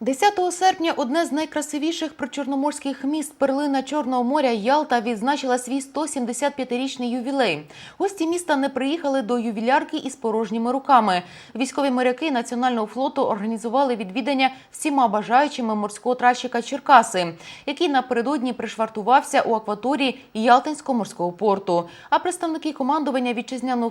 10 серпня одне з найкрасивіших причорноморських міст перлина Чорного моря Ялта відзначила свій 175-річний ювілей. Гості міста не приїхали до ювілярки із порожніми руками. Військові моряки Національного флоту організували відвідання всіма бажаючими морського тральщика Черкаси, який напередодні пришвартувався у акваторії Ялтинського морського порту. А представники командування вітчизняного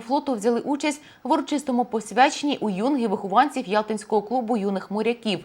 флоту взяли участь в урочистому посвяченні у юнги вихованців Ялтинського клубу юних моряків.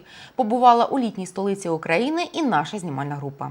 Побувала у літній столиці України і наша знімальна група.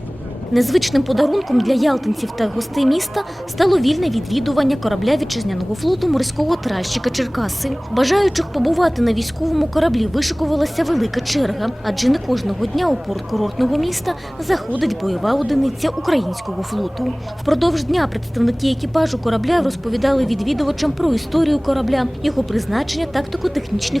Незвичним подарунком для ялтинців та гостей міста стало вільне відвідування корабля вітчизняного флоту морського тральщика Черкаси. Бажаючих побувати на військовому кораблі вишикувалася велика черга, адже не кожного дня у порт курортного міста заходить бойова одиниця українського флоту. Впродовж дня представники екіпажу корабля розповідали відвідувачам про історію корабля, його призначення, тактико-технічні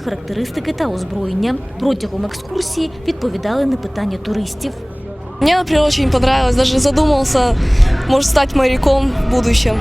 характеристики та озброєння. Протягом екскурсії відповідали на питання туристів. Мне, например, очень понравилось. Даже задумался, может, стать моряком в будущем.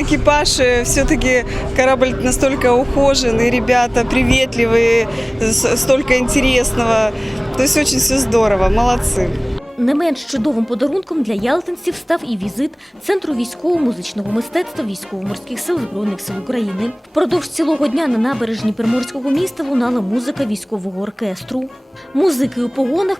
экипаж все-таки корабль настолько ухоженный, ребята приветливые, с- столько интересного. То есть очень все здорово, молодцы. Не менш чудовим подарунком для ялтинців став і візит Центру військово-музичного мистецтва військово-морських сил Збройних сил України. Впродовж цілого дня на набережні приморського міста лунала музика військового оркестру. Музики у погонах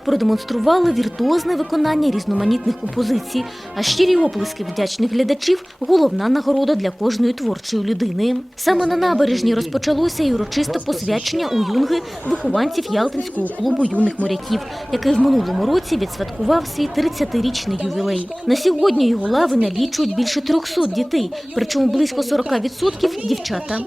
продемонстрували віртуозне виконання різноманітних композицій, а щирі оплески вдячних глядачів головна нагорода для кожної творчої людини. Саме на набережні розпочалося і урочисте посвячення у юнги вихованців Ялтинського клубу юних моряків, який в минулому році відсвяткував свій 30-річний ювілей. На сьогодні його лави налічують більше 300 дітей, причому близько 40% – дівчата.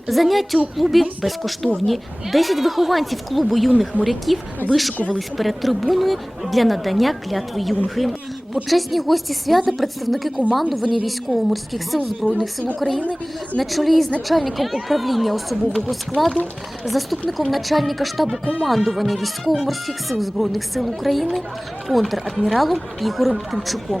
Заняття у клубі безкоштовні. 10 вихованців клубу юних моряків вишикувались перед трибуною для надання клятви юнги. Почесні гості свята представники командування військово-морських сил Збройних сил України на чолі із начальником управління особового складу, заступником начальника штабу командування військово-морських сил Збройних сил України, контр-адміралом Ігорем Тимчуком.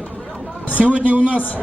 Сегодня у нас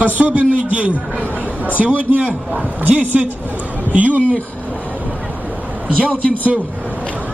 особенный день. Сегодня 10 юных ялтинцев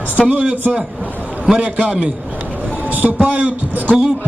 становятся моряками, вступают в клуб.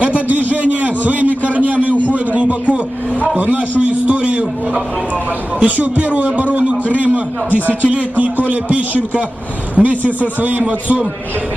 gata глубоко в нашу историю. Еще первую оборону Крыма десятилетний Коля Пищенко вместе со своим отцом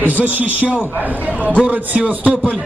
защищал город Севастополь,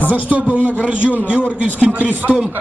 за что был награжден Георгиевским крестом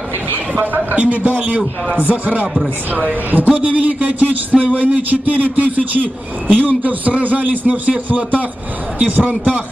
и медалью за храбрость. В годы Великой Отечественной войны 4000 юнков сражались на всех флотах и фронтах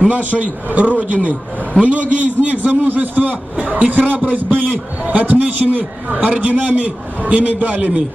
нашей Родины. Многие из них за мужество и храбрость были отмечены орденами и медалями.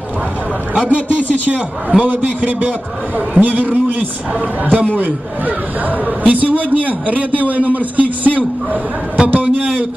Одна тысяча молодых ребят не вернулись домой. И сегодня ряды военно-морских сил пополняют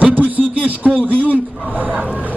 выпускники школ ГЮНГ.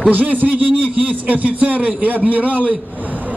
Уже среди них есть офицеры и адмиралы,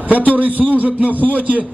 которые служат на флоте,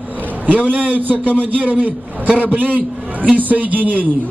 являются командирами кораблей и соединений.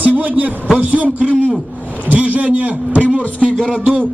Сегодня во всем Крыму движение приморских городов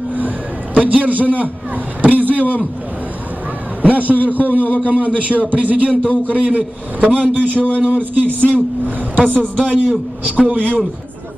поддержано призывом нашего верховного главкомандующего президента Украины, командующего военно-морских сил по созданию школ юнг.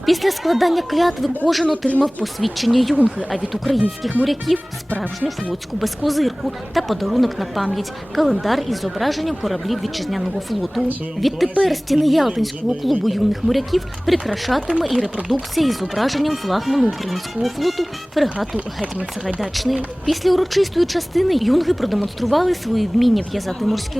Після складання клятви кожен отримав посвідчення юнги, а від українських моряків справжню флотську безкозирку та подарунок на пам'ять календар із зображенням кораблів вітчизняного флоту. Відтепер стіни Ялтинського клубу юних моряків прикрашатиме і репродукція із зображенням флагману українського флоту фрегату Гетьман Сагайдачний. Після урочистої частини юнги продемонстрували свої вміння в'язати морські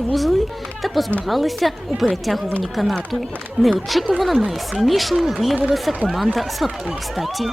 вузли та позмагалися у перетягуванні канату. Неочікувано найсильнішою виявилася команда слабкої статі.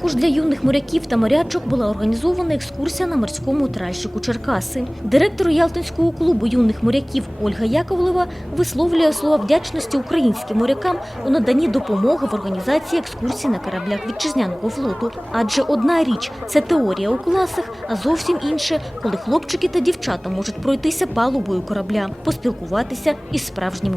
Також для юних моряків та морячок була організована екскурсія на морському тральщику Черкаси. Директор Ялтинського клубу юних моряків Ольга Яковлева висловлює слова вдячності українським морякам у наданні допомоги в організації екскурсій на кораблях вітчизняного флоту. Адже одна річ це теорія у класах, а зовсім інше, коли хлопчики та дівчата можуть пройтися палубою корабля, поспілкуватися із справжніми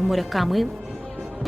моряками.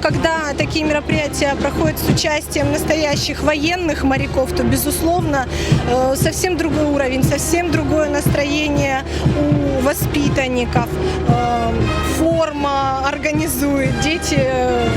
Когда такие мероприятия проходят с участием настоящих военных моряков, то, безусловно, э, совсем другой уровень, совсем другое настроение у воспитанников. Э, Форма организует, дети э,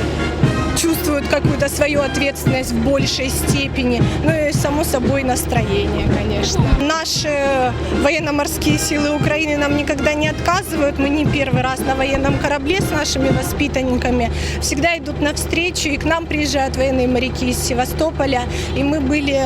чувствуют какую-то свою ответственность в большей степени. Ну и, само собой, настроение, конечно. Наши военно-морские силы Украины нам никогда не отказывают. Мы не первый раз на военном корабле с нашими воспитанниками. Всегда идут навстречу, и к нам приезжают военные моряки из Севастополя. И мы были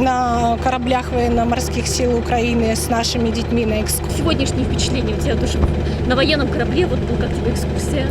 на кораблях военно-морских сил Украины с нашими детьми на экскурсии. Сегодняшние впечатления у тебя тоже на военном корабле, вот был как тебе экскурсия?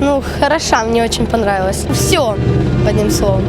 Ну, хороша, мне очень понравилось. Все, одним словом.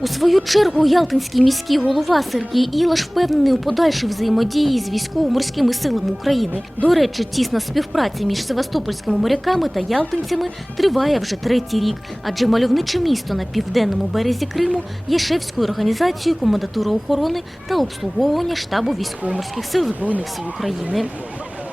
У свою чергу Ялтинський міський голова Сергій Ілаш впевнений у подальшій взаємодії з військово-морськими силами України. До речі, тісна співпраця між севастопольськими моряками та ялтинцями триває вже третій рік, адже мальовниче місто на південному березі Криму є шефською організацією комендатури охорони та обслуговування штабу військово-морських сил Збройних сил України.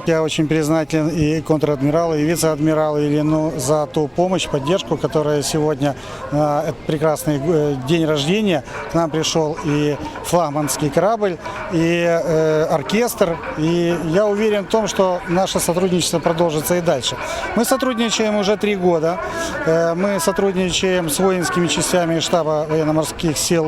Я очень признателен и контр-адмиралу, и вице-адмиралу Ильину за ту помощь, поддержку, которая сегодня, на этот прекрасный э, день рождения, к нам пришел и флагманский корабль, и э, оркестр. И я уверен в том, что наше сотрудничество продолжится и дальше. Мы сотрудничаем уже три года. Э, Мы сотрудничаем с воинскими частями штаба военно-морских сил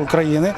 Украины.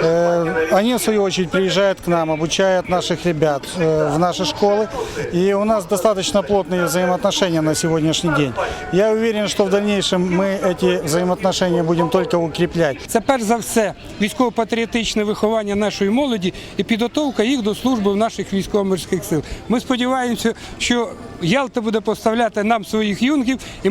Э, Они, в свою очередь, приезжают к нам, обучают наших ребят э, в наши школы. И у нас достаточно плотные взаимоотношения на сегодняшний день. Я уверен, что в дальнейшем мы эти взаимоотношения будем только укреплять. Це перш за все військово-патріотичне виховання нашої молоді і підготовка їх до служби в наших військово-морських сил. Ми сподіваємося, що Ялта буде поставляти нам своїх юнгів, і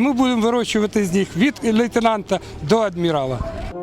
ми будемо вирощувати з них від лейтенанта до адмірала.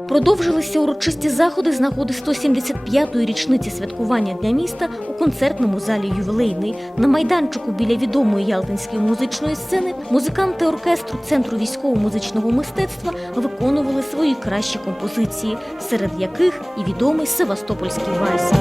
Продовжилися урочисті заходи з нагоди 175-ї річниці святкування для міста у концертному залі ювілейний. На майданчику біля відомої ялтинської музичної сцени музиканти оркестру Центру військово-музичного мистецтва виконували свої кращі композиції, серед яких і відомий Севастопольський вальс.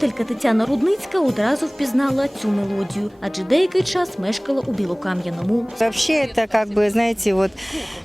Місцева жителька Тетяна Рудницька одразу впізнала цю мелодію, адже деякий час мешкала у Білокам'яному. Вообще это как бы, знаете, вот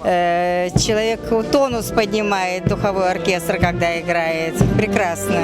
э, человек тонус поднимает духовой оркестр, когда играет. Прекрасно.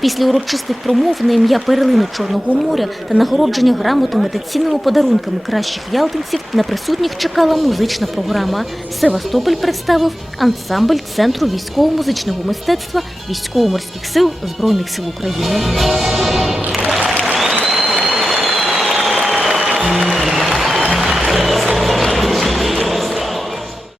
Після урочистих промов на ім'я перлини Чорного моря та нагородження грамотами та цінними подарунками кращих ялтинців на присутніх чекала музична програма. Севастополь представив ансамбль Центру військово-музичного мистецтва військово-морських сил Збройних сил України.